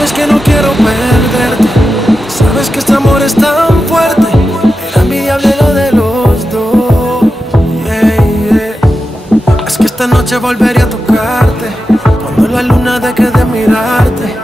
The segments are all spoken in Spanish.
Sabes que no quiero perderte. Sabes que este amor es tan fuerte. Era envidiable lo de los dos. Es que esta noche volveré a tocarte. Cuando la luna deje de mirarte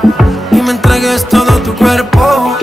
y me entregues todo tu cuerpo.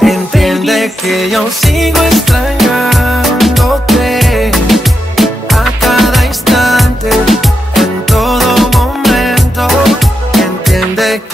Entiende que yo sigo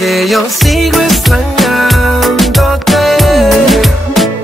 que yo sigo extrañándote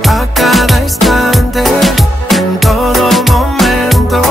a cada instante, en todo momento.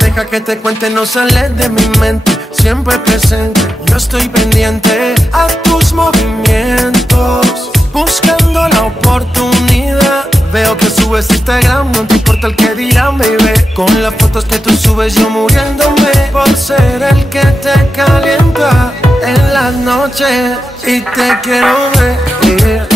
Deja que te cuente, no sale de mi mente, siempre presente. Yo estoy pendiente a tus movimientos, buscando la oportunidad. Veo que subes Instagram, no te importa el que dirán, baby. Con las fotos que tú subes, yo muriéndome por ser el que te calienta en las noches. Y te quiero ver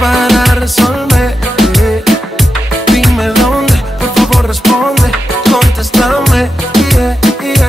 para resolver. Dime dónde, por favor responde, contéstame.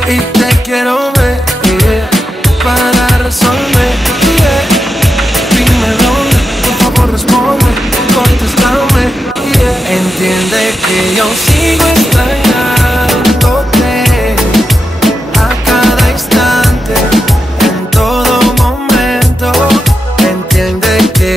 Y te quiero ver para resolver. Dime dónde, por favor responde, contéstame. Entiende que yo sigo extrañándote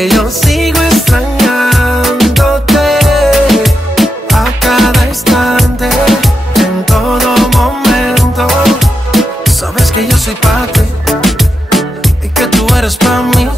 yo sigo extrañándote a cada instante, en todo momento. Sabes que yo soy parte y que tú eres para mí.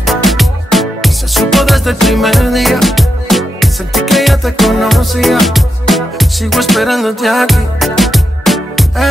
Se supo desde el primer día. Sentí que ya te conocía. Sigo esperándote aquí,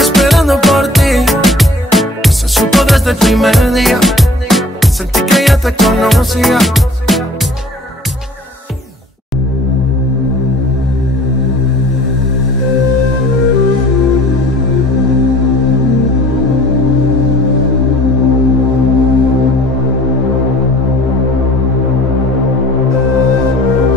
esperando por ti. Se supo desde el primer día. Sentí que ya te conocía.